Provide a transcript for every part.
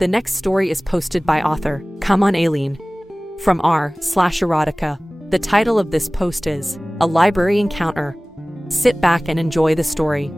The next story is posted by author Come on Aileen from r slash erotica. The title of this post is A Library Encounter. Sit back and enjoy the story.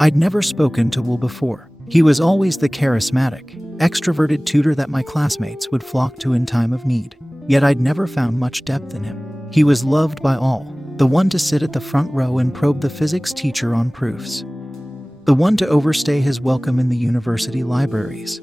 I'd never spoken to Will before. He was always the charismatic, extroverted tutor that my classmates would flock to in time of need. Yet I'd never found much depth in him. He was loved by all, the one to sit at the front row and probe the physics teacher on proofs, the one to overstay his welcome in the university libraries,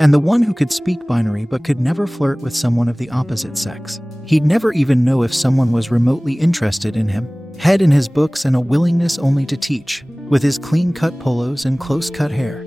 and the one who could speak binary but could never flirt with someone of the opposite sex. He'd never even know if someone was remotely interested in him, head in his books and a willingness only to teach, with his clean cut polos and close cut hair.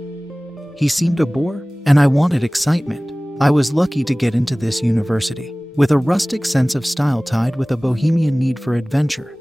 He seemed a bore, and I wanted excitement. I was lucky to get into this university, with a rustic sense of style tied with a bohemian need for adventure.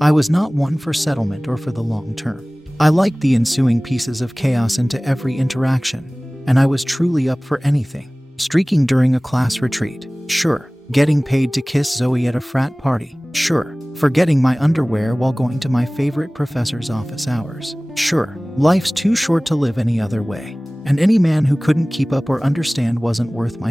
I was not one for settlement or for the long term. I liked the ensuing pieces of chaos into every interaction, and I was truly up for anything. Streaking during a class retreat, sure. Getting paid to kiss Zoe at a frat party, sure. Forgetting my underwear while going to my favorite professor's office hours, sure. Life's too short to live any other way, and any man who couldn't keep up or understand wasn't worth my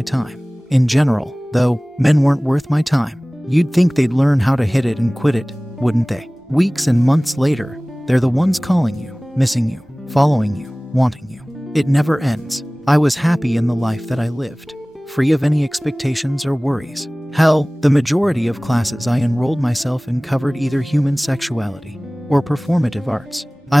time. In general, though, men weren't worth my time. You'd think they'd learn how to hit it and quit it, wouldn't they? Weeks and months later, they're the ones calling you, missing you, following you, wanting you. It never ends. I was happy in the life that I lived, free of any expectations or worries. Hell, the majority of classes I enrolled myself in covered either human sexuality or performative arts. I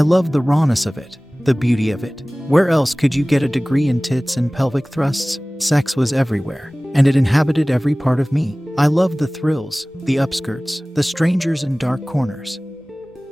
loved the rawness of it, the beauty of it. Where else could you get a degree in tits and pelvic thrusts? Sex was everywhere, and it inhabited every part of me. I loved the thrills, the upskirts, the strangers in dark corners,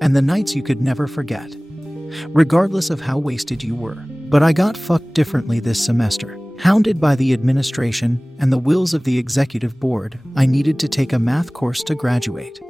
and the nights you could never forget, regardless of how wasted you were. But I got fucked differently this semester. Hounded by the administration and the wills of the executive board, I needed to take a math course to graduate.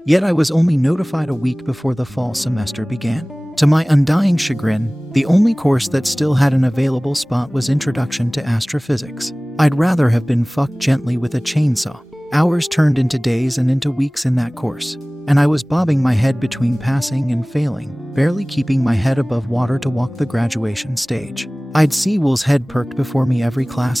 Yet I was only notified a week before the fall semester began. To my undying chagrin, the only course that still had an available spot was Introduction to Astrophysics. I'd rather have been fucked gently with a chainsaw. Hours turned into days and into weeks in that course, and I was bobbing my head between passing and failing, barely keeping my head above water to walk the graduation stage. I'd see Will's head perked before me every class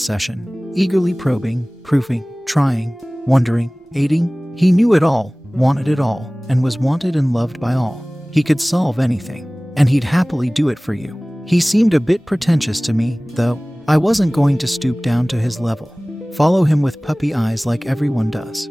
session, eagerly probing, proofing, trying, wondering, aiding. He knew it all, wanted it all, and was wanted and loved by all. He could solve anything, and he'd happily do it for you. He seemed a bit pretentious to me, though. I wasn't going to stoop down to his level, follow him with puppy eyes like everyone does.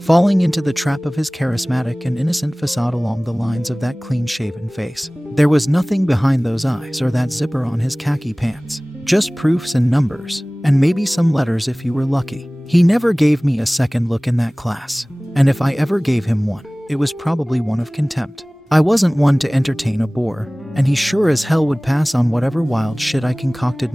Falling into the trap of his charismatic and innocent facade along the lines of that clean shaven face. There was nothing behind those eyes or that zipper on his khaki pants, just proofs and numbers, and maybe some letters if you were lucky. He never gave me a second look in that class, and if I ever gave him one, it was probably one of contempt. I wasn't one to entertain a bore, and he sure as hell would pass on whatever wild shit I concocted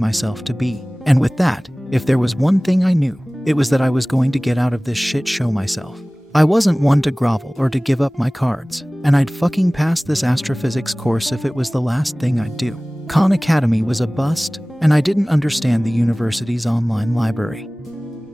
myself to be. And with that, if there was one thing I knew, it was that I was going to get out of this shit show myself. I wasn't one to grovel or to give up my cards, and I'd fucking pass this astrophysics course if it was the last thing I'd do. Khan Academy was a bust, and I didn't understand the university's online library.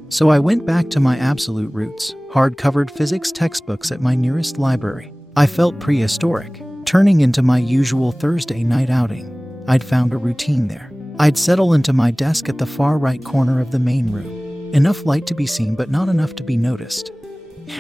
So I went back to my absolute roots hard covered physics textbooks at my nearest library. I felt prehistoric, turning into my usual Thursday night outing. I'd found a routine there. I'd settle into my desk at the far right corner of the main room. Enough light to be seen, but not enough to be noticed.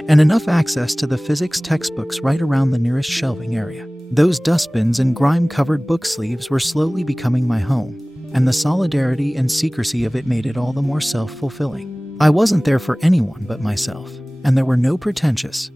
And enough access to the physics textbooks right around the nearest shelving area. Those dustbins and grime covered book sleeves were slowly becoming my home, and the solidarity and secrecy of it made it all the more self fulfilling. I wasn't there for anyone but myself, and there were no pretentious,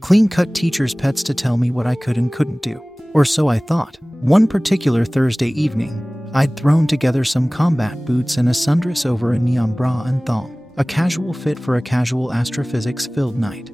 clean cut teachers' pets to tell me what I could and couldn't do. Or so I thought. One particular Thursday evening, I'd thrown together some combat boots and a sundress over a neon bra and thong, a casual fit for a casual astrophysics filled night.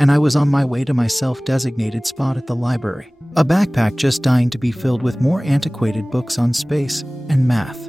And I was on my way to my self designated spot at the library, a backpack just dying to be filled with more antiquated books on space and math.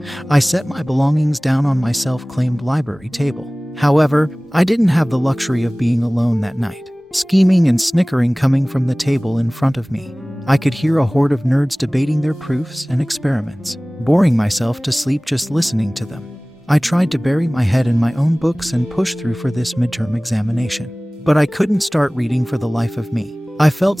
I set my belongings down on my self claimed library table. However, I didn't have the luxury of being alone that night. Scheming and snickering coming from the table in front of me, I could hear a horde of nerds debating their proofs and experiments, boring myself to sleep just listening to them. I tried to bury my head in my own books and push through for this midterm examination. But I couldn't start reading for the life of me. I felt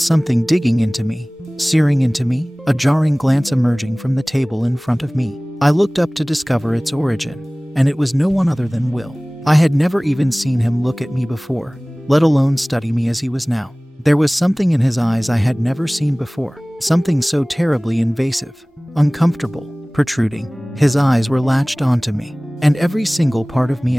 something digging into me, searing into me, a jarring glance emerging from the table in front of me. I looked up to discover its origin, and it was no one other than Will. I had never even seen him look at me before, let alone study me as he was now. There was something in his eyes I had never seen before, something so terribly invasive, uncomfortable, protruding. His eyes were latched onto me, and every single part of me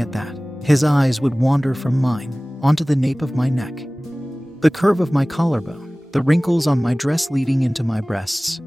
at that. His eyes would wander from mine onto the nape of my neck, the curve of my collarbone, the wrinkles on my dress leading into my breasts,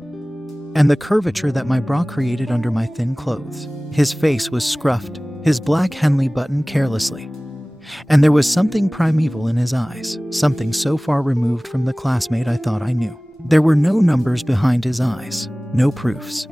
and the curvature that my bra created under my thin clothes. His face was scruffed, his black Henley buttoned carelessly, and there was something primeval in his eyes, something so far removed from the classmate I thought I knew. There were no numbers behind his eyes, no proofs,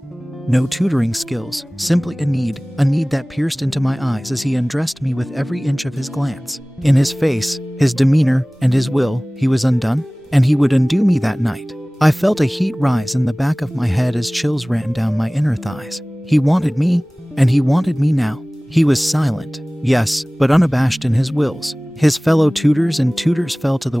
no tutoring skills, simply a need, a need that pierced into my eyes as he undressed me with every inch of his glance. In his face, his demeanor, and his will, he was undone, and he would undo me that night. I felt a heat rise in the back of my head as chills ran down my inner thighs. He wanted me, and he wanted me now. He was silent, Yes, but unabashed in his wills. His fellow tutors and tutors fell to the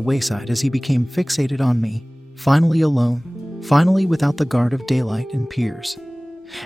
wayside as he became fixated on me, finally alone, finally without the guard of daylight and peers,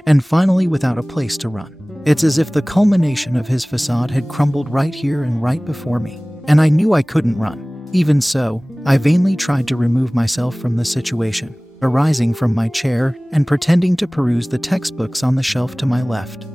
and finally without a place to run. It's as if the culmination of his facade had crumbled right here and right before me, and I knew I couldn't run. Even so, I vainly tried to remove myself from the situation, arising from my chair and pretending to peruse the textbooks on the shelf to my left.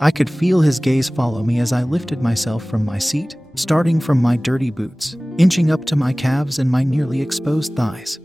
I could feel his gaze follow me as I lifted myself from my seat, starting from my dirty boots, inching up to my calves and my nearly exposed thighs,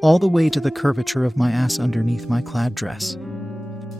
all the way to the curvature of my ass underneath my clad dress.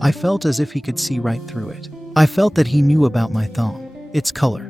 I felt as if he could see right through it. I felt that he knew about my thong, its color,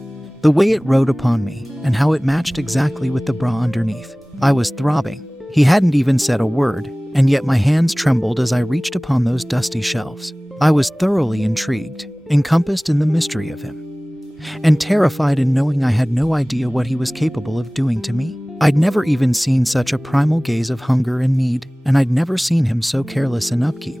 the way it rode upon me, and how it matched exactly with the bra underneath. I was throbbing. He hadn't even said a word, and yet my hands trembled as I reached upon those dusty shelves. I was thoroughly intrigued, encompassed in the mystery of him, and terrified in knowing I had no idea what he was capable of doing to me. I'd never even seen such a primal gaze of hunger and need, and I'd never seen him so careless in upkeep,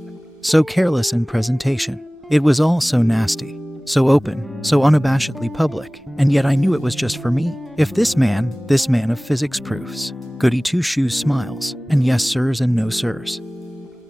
so careless in presentation. It was all so nasty, so open, so unabashedly public, and yet I knew it was just for me. If this man, this man of physics proofs, goody two shoes smiles, and yes sirs and no sirs,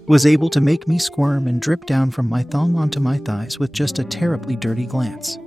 was able to make me squirm and drip down from my thong onto my thighs with just a terribly dirty glance.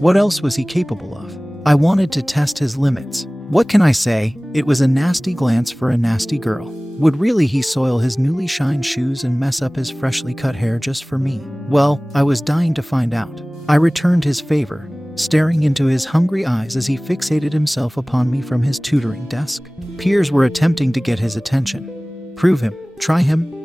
What else was he capable of? I wanted to test his limits. What can I say? It was a nasty glance for a nasty girl. Would really he soil his newly shined shoes and mess up his freshly cut hair just for me? Well, I was dying to find out. I returned his favor, staring into his hungry eyes as he fixated himself upon me from his tutoring desk. Peers were attempting to get his attention, prove him, try him,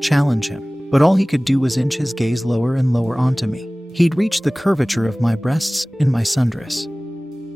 challenge him. But all he could do was inch his gaze lower and lower onto me. He'd reached the curvature of my breasts in my sundress,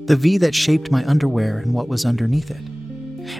the V that shaped my underwear and what was underneath it,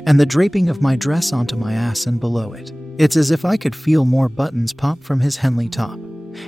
and the draping of my dress onto my ass and below it. It's as if I could feel more buttons pop from his Henley top,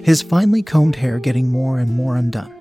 his finely combed hair getting more and more undone,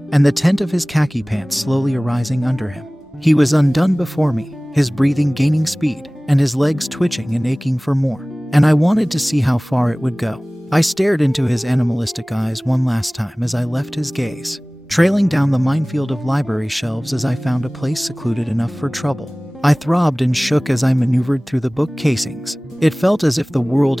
and the tent of his khaki pants slowly arising under him. He was undone before me, his breathing gaining speed, and his legs twitching and aching for more. And I wanted to see how far it would go. I stared into his animalistic eyes one last time as I left his gaze, trailing down the minefield of library shelves as I found a place secluded enough for trouble. I throbbed and shook as I maneuvered through the book casings. It felt as if the world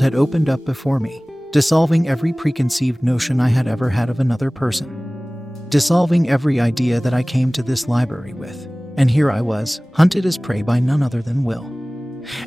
had opened up before me, dissolving every preconceived notion I had ever had of another person, dissolving every idea that I came to this library with. And here I was, hunted as prey by none other than Will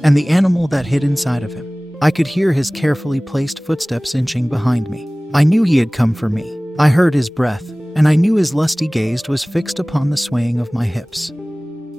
and the animal that hid inside of him. I could hear his carefully placed footsteps inching behind me. I knew he had come for me. I heard his breath, and I knew his lusty gaze was fixed upon the swaying of my hips,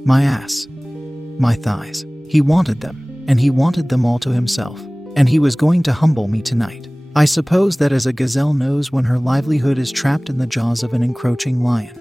my ass, my thighs. He wanted them, and he wanted them all to himself, and he was going to humble me tonight. I suppose that as a gazelle knows when her livelihood is trapped in the jaws of an encroaching lion.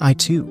I, too,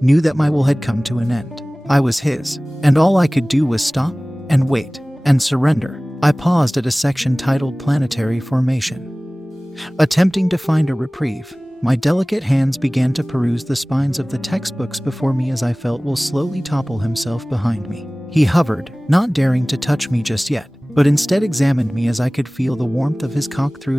knew that my will had come to an end. I was his, and all I could do was stop and wait and surrender. I paused at a section titled Planetary Formation. Attempting to find a reprieve, my delicate hands began to peruse the spines of the textbooks before me as I felt Will slowly topple himself behind me. He hovered, not daring to touch me just yet, but instead examined me as I could feel the warmth of his cock through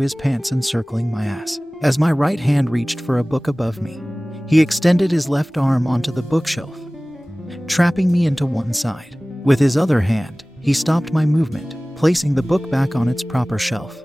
his pants encircling my ass. As my right hand reached for a book above me, he extended his left arm onto the bookshelf, trapping me into one side. With his other hand, he stopped my movement, placing the book back on its proper shelf.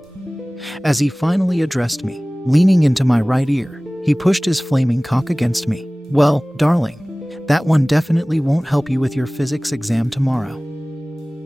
As he finally addressed me, leaning into my right ear, he pushed his flaming cock against me. Well, darling, that one definitely won't help you with your physics exam tomorrow.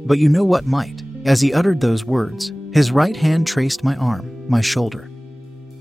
But you know what might? As he uttered those words, his right hand traced my arm, my shoulder,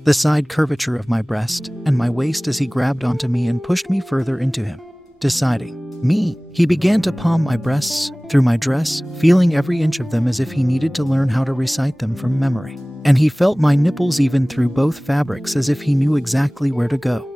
the side curvature of my breast, and my waist as he grabbed onto me and pushed me further into him. Deciding, me, he began to palm my breasts through my dress, feeling every inch of them as if he needed to learn how to recite them from memory. And he felt my nipples even through both fabrics as if he knew exactly where to go.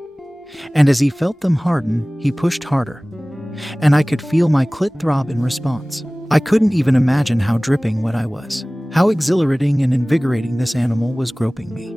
And as he felt them harden, he pushed harder. And I could feel my clit throb in response. I couldn't even imagine how dripping wet I was, how exhilarating and invigorating this animal was groping me,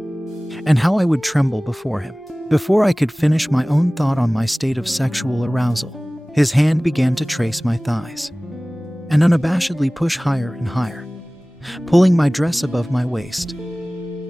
and how I would tremble before him. Before I could finish my own thought on my state of sexual arousal, his hand began to trace my thighs and unabashedly push higher and higher, pulling my dress above my waist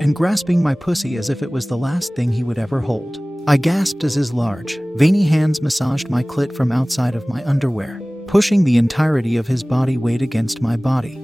and grasping my pussy as if it was the last thing he would ever hold. I gasped as his large, veiny hands massaged my clit from outside of my underwear, pushing the entirety of his body weight against my body.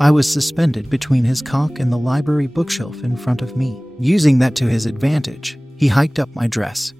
I was suspended between his cock and the library bookshelf in front of me. Using that to his advantage, he hiked up my dress.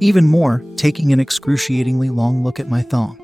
Even more, taking an excruciatingly long look at my thong.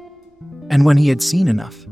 And when he had seen enough,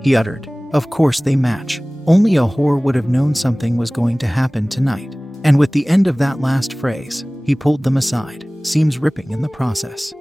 he uttered, Of course they match. Only a whore would have known something was going to happen tonight. And with the end of that last phrase, he pulled them aside, seams ripping in the process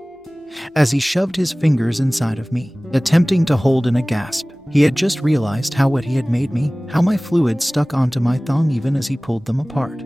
as he shoved his fingers inside of me, attempting to hold in a gasp. He had just realized how what he had made me, how my fluid stuck onto my thong even as he pulled them apart,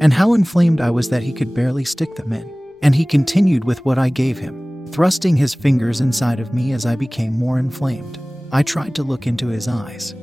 and how inflamed I was that he could barely stick them in. And he continued with what I gave him, thrusting his fingers inside of me as I became more inflamed. I tried to look into his eyes,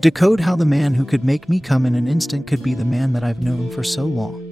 decode how the man who could make me come in an instant could be the man that I've known for so long.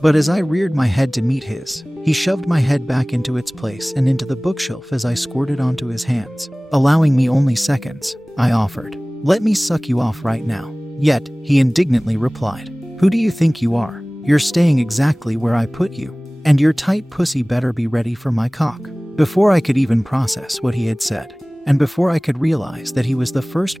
But as I reared my head to meet his, he shoved my head back into its place and into the bookshelf as I squirted onto his hands. Allowing me only seconds, I offered, Let me suck you off right now. Yet, he indignantly replied, Who do you think you are? You're staying exactly where I put you, and your tight pussy better be ready for my cock. Before I could even process what he had said, and before I could realize that he was the first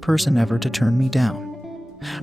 person ever to turn me down,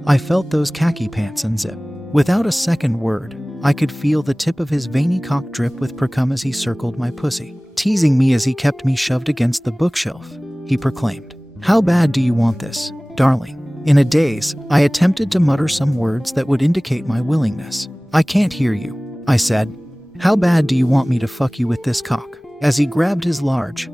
I felt those khaki pants unzip. Without a second word, I could feel the tip of his veiny cock drip with precum as he circled my pussy, teasing me as he kept me shoved against the bookshelf. He proclaimed, How bad do you want this, darling? In a daze, I attempted to mutter some words that would indicate my willingness. I can't hear you, I said. How bad do you want me to fuck you with this cock? As he grabbed his large,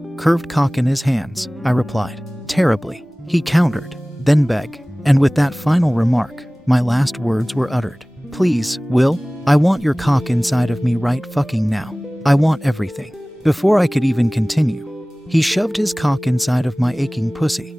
curved cock in his hands, I replied, Terribly. He countered, then beg. and with that final remark, my last words were uttered. Please, Will, I want your cock inside of me right fucking now. I want everything. Before I could even continue, he shoved his cock inside of my aching pussy.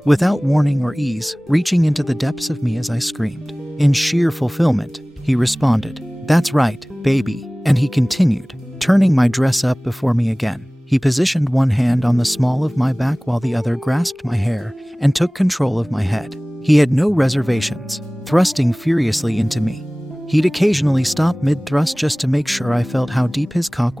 Without warning or ease, reaching into the depths of me as I screamed. In sheer fulfillment, he responded, That's right, baby. And he continued, turning my dress up before me again. He positioned one hand on the small of my back while the other grasped my hair and took control of my head. He had no reservations, thrusting furiously into me. He'd occasionally stop mid thrust just to make sure I felt how deep his cock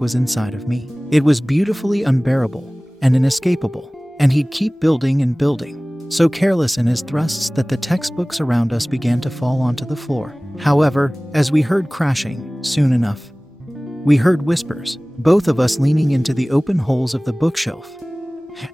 was inside of me. It was beautifully unbearable and inescapable, and he'd keep building and building, so careless in his thrusts that the textbooks around us began to fall onto the floor. However, as we heard crashing, soon enough, we heard whispers, both of us leaning into the open holes of the bookshelf.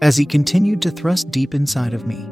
As he continued to thrust deep inside of me,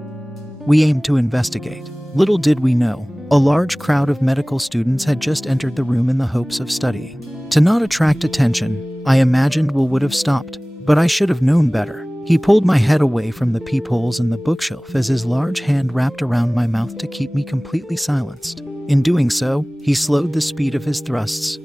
we aimed to investigate. Little did we know, A large crowd of medical students had just entered the room in the hopes of studying. To not attract attention, I imagined Will would have stopped, but I should have known better. He pulled my head away from the peepholes in the bookshelf as his large hand wrapped around my mouth to keep me completely silenced. In doing so, he slowed the speed of his thrusts,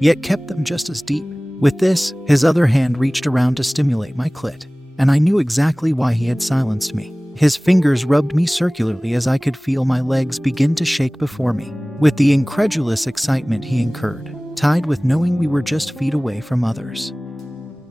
yet kept them just as deep. With this, his other hand reached around to stimulate my clit, and I knew exactly why he had silenced me. His fingers rubbed me circularly as I could feel my legs begin to shake before me. With the incredulous excitement he incurred, tied with knowing we were just feet away from others.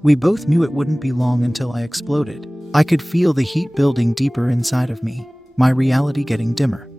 We both knew it wouldn't be long until I exploded. I could feel the heat building deeper inside of me, my reality getting dimmer.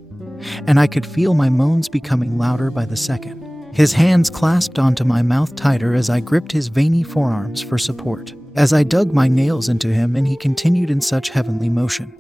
And I could feel my moans becoming louder by the second. His hands clasped onto my mouth tighter as I gripped his veiny forearms for support. As I dug my nails into him and he continued in such heavenly motion.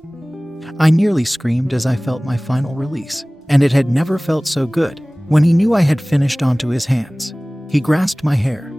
I nearly screamed as I felt my final release, and it had never felt so good. When he knew I had finished onto his hands, he grasped my hair,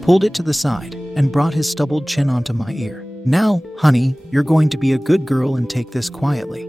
pulled it to the side, and brought his stubbled chin onto my ear. Now, honey, you're going to be a good girl and take this quietly.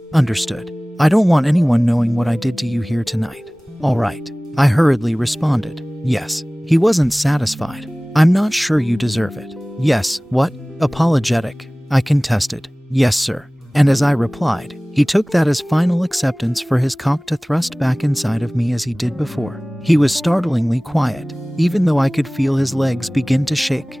Understood. I don't want anyone knowing what I did to you here tonight. All right. I hurriedly responded. Yes. He wasn't satisfied. I'm not sure you deserve it. Yes, what? Apologetic. I contested. Yes, sir. And as I replied, he took that as final acceptance for his cock to thrust back inside of me as he did before. He was startlingly quiet, even though I could feel his legs begin to shake.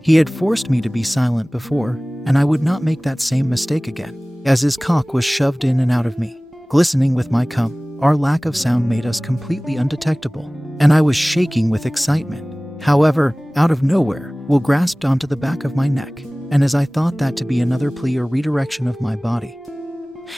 He had forced me to be silent before, and I would not make that same mistake again. As his cock was shoved in and out of me, glistening with my cum, our lack of sound made us completely undetectable, and I was shaking with excitement. However, out of nowhere, Will grasped onto the back of my neck and as I thought that to be another plea or redirection of my body,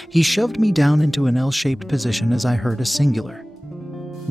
he shoved me down into an L shaped position as I heard a singular,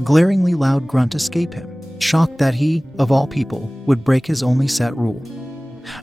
glaringly loud grunt escape him, shocked that he, of all people, would break his only set rule.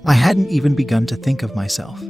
I hadn't even begun to think of myself,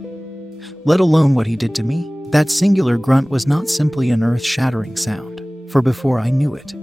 let alone what he did to me. That singular grunt was not simply an earth shattering sound, for before I knew it,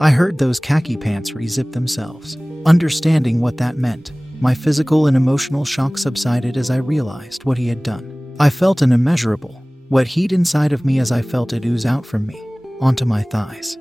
I heard those khaki pants rezip themselves. Understanding what that meant, my physical and emotional shock subsided as I realized what he had done. I felt an immeasurable, wet heat inside of me as I felt it ooze out from me, onto my thighs,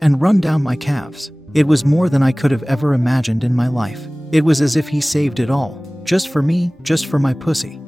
and run down my calves. It was more than I could have ever imagined in my life. It was as if he saved it all, just for me, just for my pussy.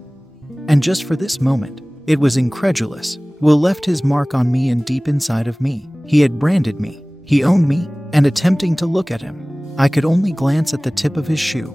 And just for this moment, it was incredulous. Will left his mark on me and deep inside of me. He had branded me, he owned me, and attempting to look at him, I could only glance at the tip of his shoe,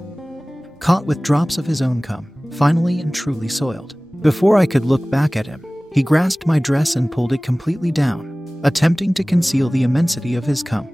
caught with drops of his own cum, finally and truly soiled. Before I could look back at him, he grasped my dress and pulled it completely down, attempting to conceal the immensity of his cum.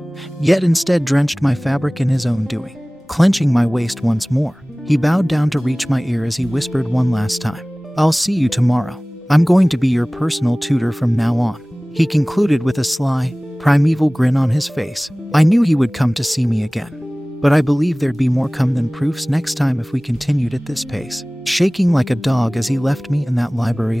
Yet instead drenched my fabric in his own doing. Clenching my waist once more, he bowed down to reach my ear as he whispered one last time, I'll see you tomorrow. I'm going to be your personal tutor from now on. He concluded with a sly, primeval grin on his face. I knew he would come to see me again but I believe there'd be more come than proofs next time if we continued at this pace. Shaking like a dog as he left me in that library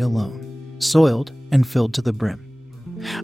alone, soiled and filled to the brim.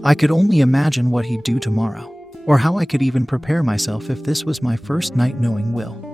I could only imagine what he'd do tomorrow, or how I could even prepare myself if this was my first night knowing Will.